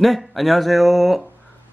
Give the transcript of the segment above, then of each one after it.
네, 안녕하세요.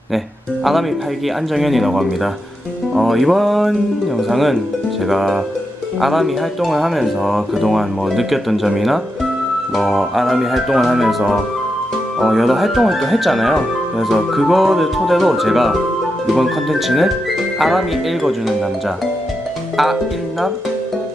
네, 아가미 팔기 안정현이라고 합니다. 어, 이번 영상은 제가 아가미 활동을 하면서 그동안 뭐 느꼈던 점이나 뭐 아가미 활동을 하면서 어, 여러 활동을 또 했잖아요. 그래서 그거를 토대로 제가 이번 컨텐츠는 아가미 읽어주는 남자 아일남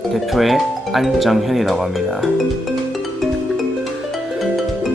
대표의 안정현이라고 합니다.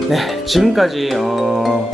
네, 지금까지 어,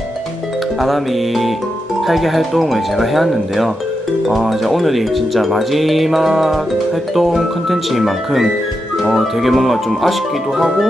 아람이 8개 활동을 제가 해왔는데요. 어, 이제 오늘이 진짜 마지막 활동 컨텐츠인 만큼 어, 되게 뭔가 좀 아쉽기도 하고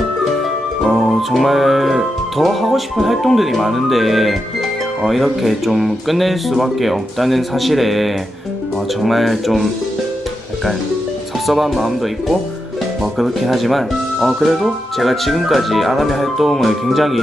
어, 정말 더 하고 싶은 활동들이 많은데 어, 이렇게 좀 끝낼 수밖에 없다는 사실에 어, 정말 좀 약간 섭섭한 마음도 있고 뭐 그렇긴 하지만 어 그래도 제가 지금까지 아람의 활동을 굉장히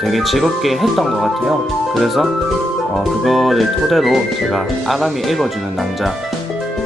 되게 즐겁게 했던 것 같아요. 그래서 어 그거를 토대로 제가 아람이 읽어주는 남자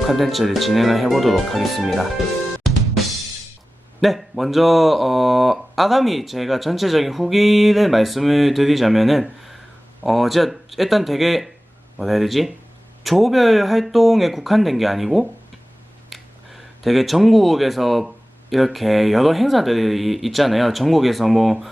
컨텐츠를 진행을 해보도록 하겠습니다. 네, 먼저 어 아람이 제가 전체적인 후기를 말씀을 드리자면은 어 제가 일단 되게 뭐라 해야 되지 조별 활동에 국한된 게 아니고 되게 전국에서 이렇게 여러 행사들이 있잖아요. 전국에서 뭐,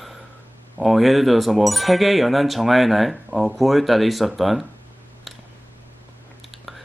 어, 예를 들어서 뭐, 세계 연안 정화의 날, 어, 9월 달에 있었던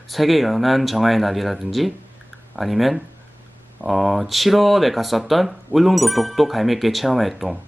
세계 연안 정화의 날이라든지 아니면, 어, 7월에 갔었던 울릉도 독도 갈매길 체험 활동.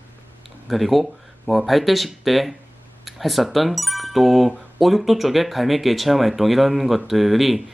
그리고 뭐, 발대식 때 했었던 또 5, 6도 쪽에 갈매길 체험 활동 이런 것들이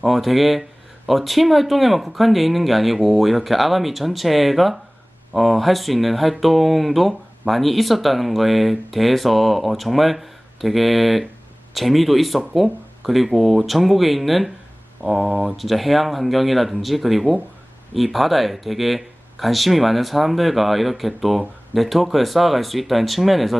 어, 되게 어, 팀 활동에만 국한되어 있는 게 아니고 이렇게 아가미 전체가 어, 할 수 있는 활동도 많이 있었다는 거에 대해서 어, 정말 되게 재미도 있었고 그리고 전국에 있는 어, 진짜 해양 환경이라든지 그리고 이 바다에 되게 관심이 많은 사람들과 이렇게 또 네트워크를 쌓아갈 수 있다는 측면에서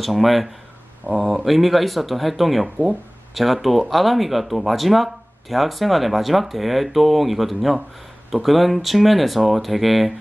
정말 어, 의미가 있었던 활동이었고 제가 또 아가미가 또 마지막 대학 생활의 마지막 대회 활동이거든요. 또 그런 측면에서 되게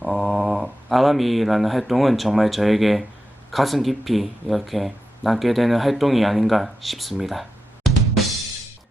어, 아람이라는 활동은 정말 저에게 가슴 깊이 이렇게 남게 되는 활동이 아닌가 싶습니다.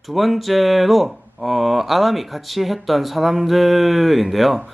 두 번째로 어, 아람이 같이 했던 사람들인데요.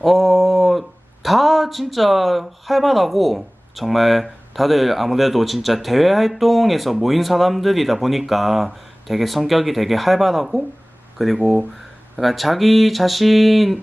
어, 다 진짜 활발하고 정말 다들 아무래도 진짜 대외 활동에서 모인 사람들이다 보니까 되게 성격이 되게 활발하고 그리고 약간 자기 자신을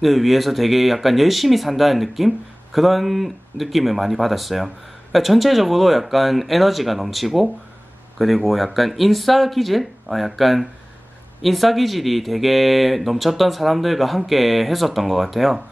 위해서 되게 약간 열심히 산다는 느낌? 그런 느낌을 많이 받았어요. 그러니까 전체적으로 약간 에너지가 넘치고 그리고 약간 인싸 기질? 어, 약간 인싸 기질이 되게 넘쳤던 사람들과 함께 했었던 것 같아요.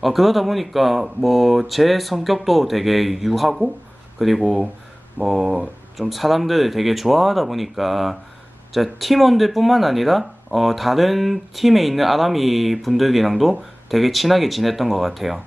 어, 그러다 보니까 뭐 제 성격도 되게 유하고 그리고 뭐 좀 사람들을 되게 좋아하다 보니까 진짜 팀원들 뿐만 아니라 어, 다른 팀에 있는 아람이 분들이랑도 되게 친하게 지냈던 것 같아요.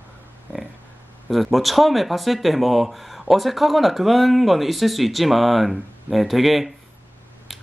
예. 그래서 뭐 처음에 봤을 때 뭐 어색하거나 그런 거는 있을 수 있지만 네, 되게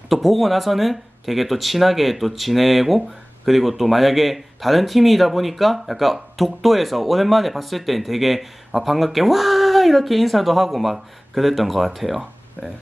또 보고 나서는 되게 또 친하게 또 지내고 그리고 또 만약에 다른 팀이다 보니까 약간 독도에서 오랜만에 봤을 땐 되게 아, 반갑게 와 이렇게 인사도 하고 막 그랬던 것 같아요. 네.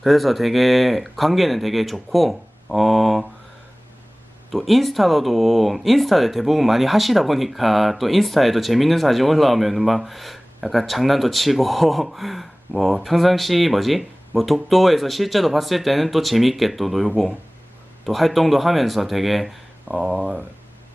그래서 되게 관계는 되게 좋고 어. 또 인스타로도 인스타를 대부분 많이 하시다 보니까 또 인스타에도 재밌는 사진 올라오면 막 약간 장난도 치고 뭐 평상시 뭐지 뭐 독도에서 실제로 봤을 때는 또 재밌게 또 놀고 또 활동도 하면서 되게 어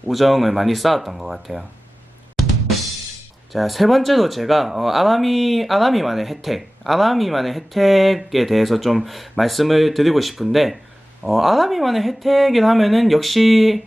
우정을 많이 쌓았던 것 같아요. 자, 세 번째로 제가 어, 아라미 아라미만의 혜택, 아라미만의 혜택에 대해서 좀 말씀을 드리고 싶은데 어, 아라미만의 혜택을 하면은 역시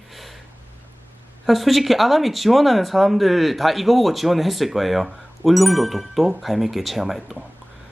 솔직히 아람이 지원하는 사람들 다 이거 보고 지원을 했을 거예요. 울릉도 독도 갈매길 체험 활동.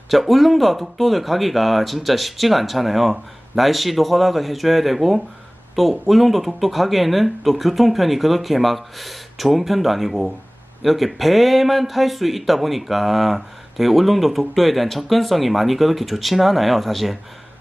자, 울릉도와 독도를 가기가 진짜 쉽지가 않잖아요. 날씨도 허락을 해줘야 되고 또 울릉도 독도 가기에는 또 교통편이 그렇게 막 좋은 편도 아니고 이렇게 배만 탈 수 있다 보니까 되게 울릉도 독도에 대한 접근성이 많이 그렇게 좋지는 않아요, 사실.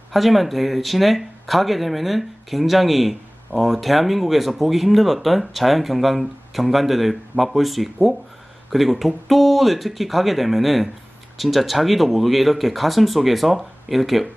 하지만 대신에 가게 되면은 굉장히 어, 대한민국에서 보기 힘들었던 자연 경관, 경관들을 맛볼 수 있고 그리고 독도를 특히 가게 되면은 진짜 자기도 모르게 이렇게 가슴 속에서 이렇게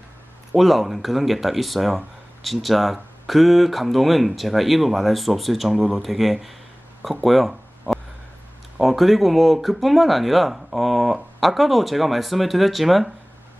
올라오는 그런 게 딱 있어요. 진짜 그 감동은 제가 이루 말할 수 없을 정도로 되게 컸고요. 어, 어, 그리고 뭐 그뿐만 아니라 어 아까도 제가 말씀을 드렸지만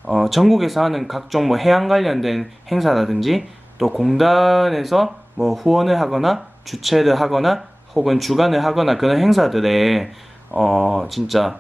어 전국에서 하는 각종 뭐 해양 관련된 행사라든지 또 공단에서 뭐 후원을 하거나 주최를 하거나 혹은 주관을 하거나 그런 행사들에 어 진짜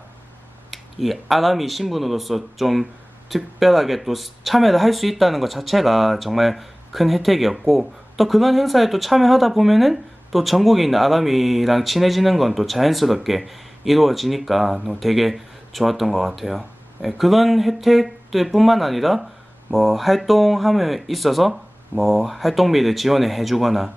이 아람이 신분으로서 좀 특별하게 또 참여를 할 수 있다는 것 자체가 정말 큰 혜택이었고 또 그런 행사에 또 참여하다 보면은 또 전국에 있는 아람이랑 친해지는 건 또 자연스럽게 이루어지니까 또 되게 좋았던 것 같아요. 예, 그런 혜택 들뿐만 아니라 뭐 활동함에 있어서 뭐 활동비를 지원을 해주거나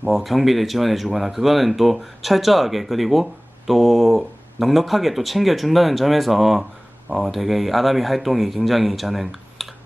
뭐 경비를 지원해 주거나 그거는 또 철저하게 그리고 또 넉넉하게 또 챙겨 준다는 점에서 어 되게 이 아람이 활동이 굉장히 저는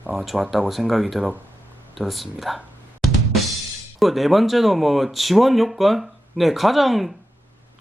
어 좋았다고 생각이 들었, 들었습니다. 네 번째로 뭐 지원 요건 네 가장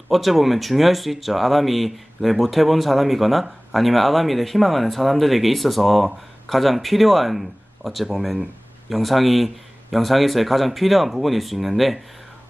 어째 보면 중요할 수 있죠. 아람이를 못 해본 사람이거나 아니면 아람이를 희망하는 사람들에게 있어서 가장 필요한 어째 보면 영상이 영상에서의 가장 필요한 부분일 수 있는데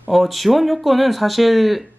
어, 지원 요건은 사실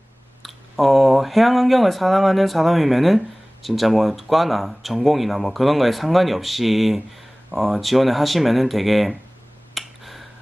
어, 해양 환경을 사랑하는 사람이면은 진짜 뭐 과나 전공이나 뭐 그런 거에 상관이 없이 어, 지원을 하시면은 되게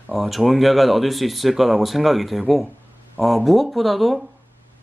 어, 좋은 결과를 얻을 수 있을 거라고 생각이 되고 어, 무엇보다도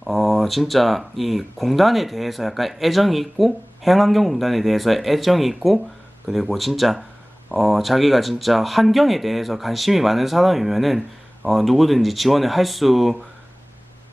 어, 진짜 이 공단에 대해서 약간 애정이 있고 해양환경공단에 대해서 애정이 있고 그리고 진짜 어, 자기가 진짜 환경에 대해서 관심이 많은 사람이면은 어, 누구든지 지원을 할 수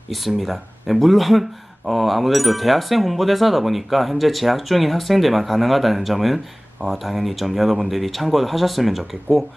있습니다. 네, 물론 어, 아무래도 대학생 홍보대사다 보니까 현재 재학 중인 학생들만 가능하다는 점은 어, 당연히 좀 여러분들이 참고를 하셨으면 좋겠고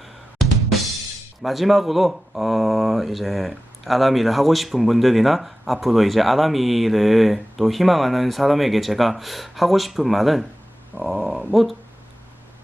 마지막으로 어, 이제 아람이를 하고 싶은 분들이나 앞으로 이제 아람이를 또 희망하는 사람에게 제가 하고 싶은 말은 어, 뭐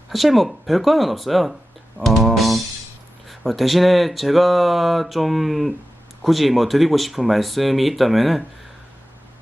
사실 뭐 별거는 없어요. 어, 어, 대신에 제가 좀 굳이 뭐 드리고 싶은 말씀이 있다면은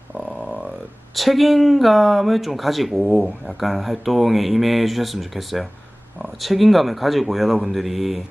어, 책임감을 좀 가지고 약간 활동에 임해 주셨으면 좋겠어요. 어, 책임감을 가지고 여러분들이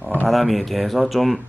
어, 아람이에 대해서 좀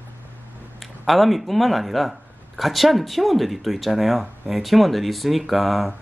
아람이뿐만 아니라 같이 하는 팀원들이 또 있잖아요. 예, 팀원들이 있으니까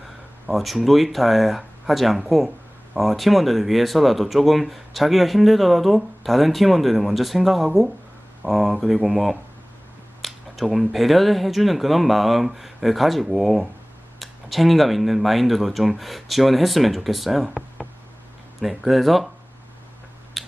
어, 중도 이탈하지 않고 어, 팀원들을 위해서라도 조금 자기가 힘들더라도 다른 팀원들을 먼저 생각하고 어, 그리고 뭐 조금 배려를 해주는 그런 마음을 가지고 책임감 있는 마인드로 좀 지원을 했으면 좋겠어요. 네, 그래서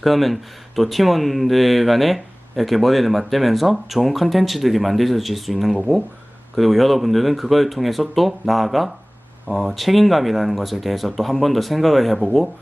그러면 또 팀원들 간에 이렇게 머리를 맞대면서 좋은 컨텐츠들이 만들어질 수 있는 거고 그리고 여러분들은 그걸 통해서 또 나아가 어, 책임감이라는 것에 대해서 또 한 번 더 생각을 해보고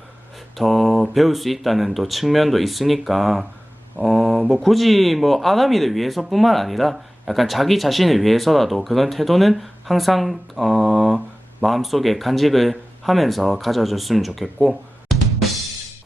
더 배울 수 있다는 또 측면도 있으니까 어, 뭐 굳이 뭐 아람이를 위해서뿐만 아니라 약간 자기 자신을 위해서라도 그런 태도는 항상 어, 마음속에 간직을 하면서 가져줬으면 좋겠고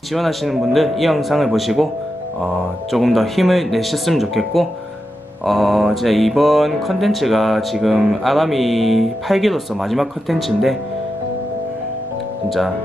지원하시는 분들 이 영상을 보시고 어, 조금 더 힘을 내셨으면 좋겠고 어, 진짜 이번 컨텐츠가 지금 아람이 8기로서 마지막 컨텐츠인데 진짜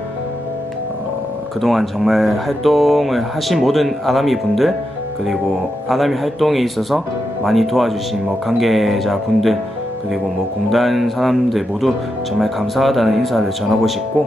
어, 그동안 정말 활동을 하신 모든 아람이 분들 그리고 아람이 활동에 있어서 많이 도와주신 뭐 관계자 분들 그리고 뭐 공단 사람들 모두 정말 감사하다는 인사를 전하고 싶고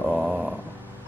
어,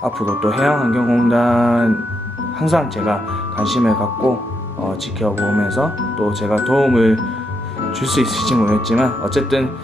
앞으로 또 해양환경공단 항상 제가 관심을 갖고 어, 지켜보면서 또 제가 도움을 줄 수 있을지 모르겠지만 어쨌든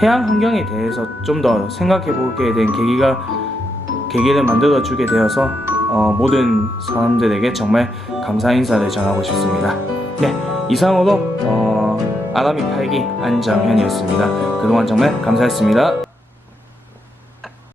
해양 환경에 대해서 좀 더 생각해 보게 된 계기가 계기를 만들어 주게 되어서 어, 모든 사람들에게 정말 감사 인사를 전하고 싶습니다. 네, 이상으로 어, 아람이 팔기 안정현이었습니다. 그동안 정말 감사했습니다.